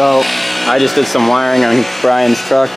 So I just did some wiring on Brian's truck.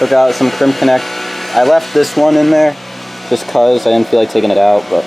Took out some crimp connect. I left this one in there just cause I didn't feel like taking it out, but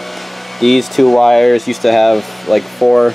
these two wires used to have like four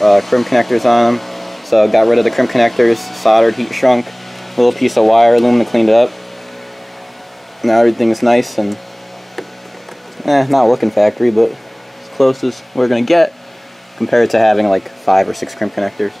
uh, crimp connectors on them. So got rid of the crimp connectors, soldered, heat shrunk, a little piece of wire aluminum cleaned it up. Now everything's nice and eh, not looking factory, but as close as we're gonna get compared to having like five or six crimp connectors.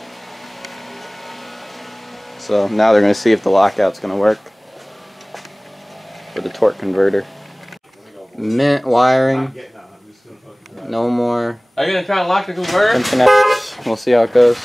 So now they're gonna see if the lockout's gonna work for the torque converter. Mint wiring. No more Are you gonna try to lock the converter? Connects. We'll see how it goes.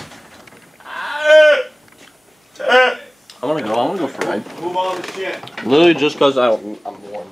I wanna go. I wanna go for a ride. Move all the shit. Literally just because I, I'm warm.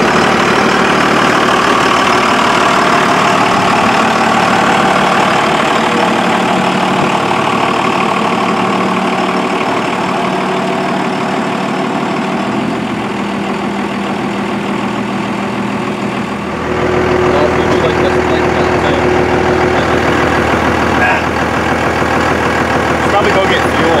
Probably go get fuel.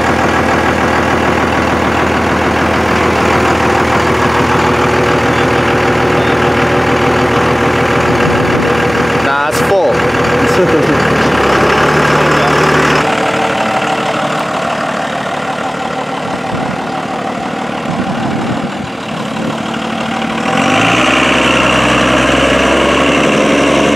Nah, it's full.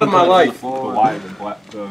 Of my life. The wire, the black, the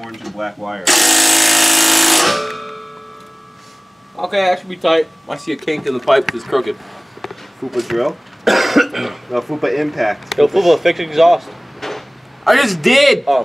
orange and black wire. Okay, that should be tight. I see a kink in the pipe that's crooked. Fupa drill? no, Fupa impact. Yo, Fuba, fix exhaust. I just did! Oh.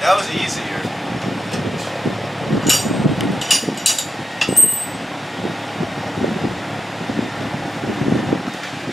That was easier.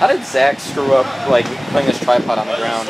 How did Zach screw up like putting this tripod on the ground?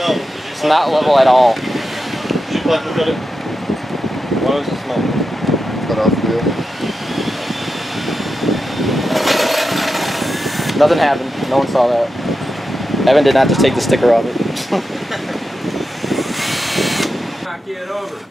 It's not level at all. Did you like look at it? What was the smoke? Cut off wheel. Nothing happened. No one saw that. Evan did not just take the sticker off it. Knock it over.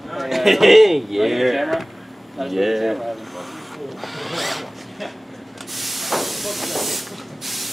yeah. Yeah.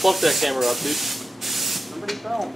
Flip that camera up, dude. Somebody film.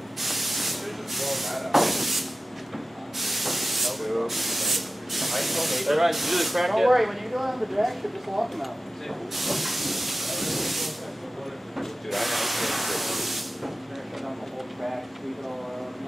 All right, did you do the crack Don't yet? worry, when you go on the jack, strip, just walk them out.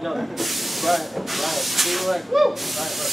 No, Brian, Brian, see you like, woo! Brian, look.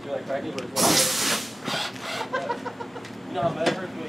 See like cracking, but it's one You know how bad it hurts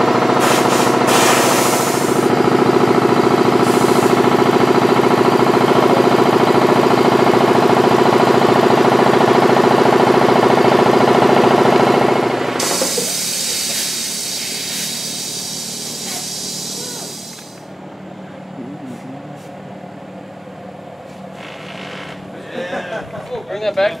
bring that back.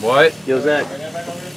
What? Yo, Zach. Bring that back over here